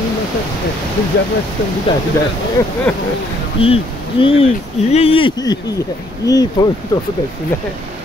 すみません邪魔したみたいでいいいいいえいえいえいえいいポイントですね。